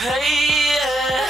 Hey, yeah.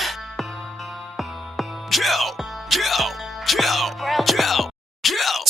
Kill, kill, kill, kill, kill.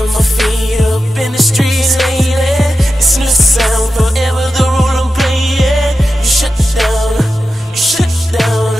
On my feet up in the. It's sound forever the I'm playing. You shut down, you shut down,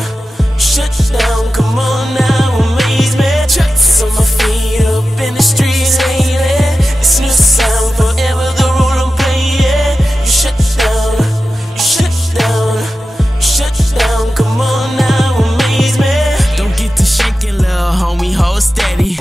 shut down. Come on now,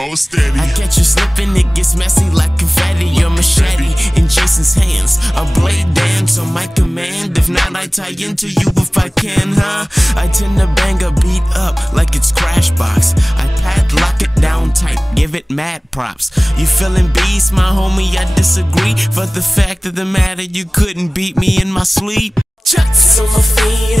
Hold steady. I get you slipping, it gets messy like confetti. Your machete in Jason's hands, a blade dance on my command. If not, I tie into you if I can, huh? I tend to bang a beat up like it's Crashbox. I padlock it down tight, give it mad props. You feeling beast, my homie? I disagree. For the fact of the matter, you couldn't beat me in my sleep. Chucks on my feet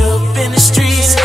up in the streets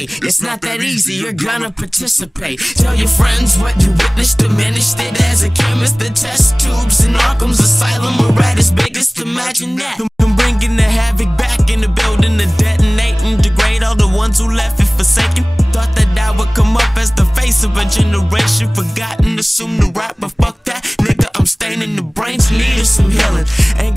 way, it's not that easy, you're gonna participate. Tell your friends what you witnessed, diminished it as a chemist. The test tubes in Arkham's asylum are at its biggest. Imagine that. I'm bringing the havoc back in the building, to detonate and degrade all the ones who left it forsaken. Thought that I would come up as the face of a generation, forgotten, assumed the rap, but fuck that. Nigga, I'm staining the brains, needed some healing. Ain't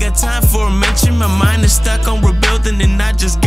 got time for a mention, my mind is stuck on rebuilding, and I just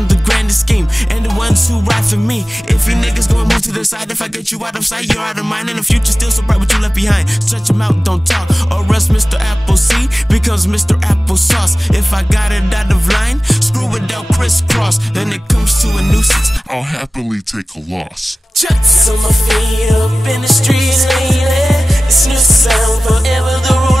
and the ones who ride for me. If you niggas gonna move to the side, if I get you out of sight, you're out of mind, and the future still so bright, what you left behind. Stretch them out, don't talk, or else Mr. Appleseed becomes Mr. Applesauce. If I got it out of line, screw it out crisscross. Then it comes to a nuisance. I'll happily take a loss. Chucks on my feet up in the streets lately. It's new sound forever the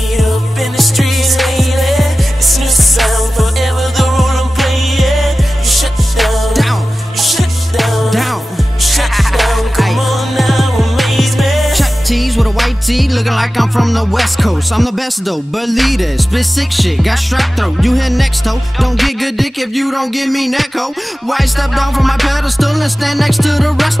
feet up in the streets lately. It's new sound forever the rule I'm playing. You shut down, Down, you shut down, down. you shut down. Come on now, amaze me. Check tees with a white tee, looking like I'm from the West Coast. I'm the best though, believe this. Spit sick shit, got strapped throat. You hit next toe. Don't get good dick if you don't give me neck hoe. Why step down from my pedestal and stand next to the rest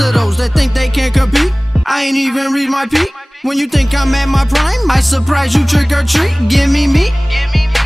of those that think they can't compete? I ain't even read my peak. When you think I'm at my prime, I surprise you trick or treat. Give me meat.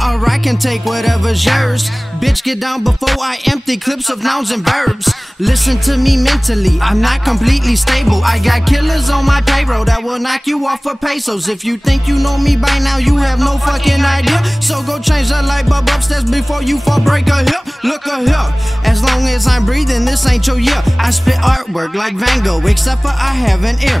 Or I can take whatever's yours. Bitch, get down before I empty clips of nouns and verbs. Listen to me mentally, I'm not completely stable. I got killers on my payroll that will knock you off for pesos. If you think you know me by now, you have no fucking idea. So go change that light bulb upstairs before you fall break a hip. Look a here. As long as I'm breathing, this ain't your year. I spit artwork like Van Gogh, except for I have an ear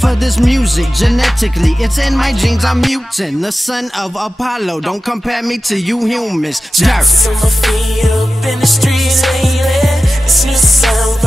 for this music. Genetically, it's in my genes. I'm mutant, the son of Apollo. Don't compare me to you humans. Dirt. Up in the streets lately. It's new sound